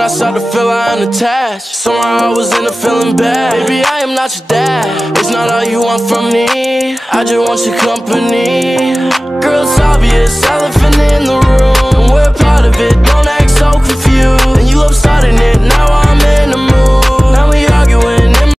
I started to feel I am attached. Somehow I was in a feeling bad. Baby, I am not your dad. It's not all you want from me. I just want your company. Girl, it's obvious, elephant in the room. And we're part of it, don't act so confused. And you love starting it.